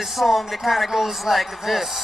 this song that kind of goes like this.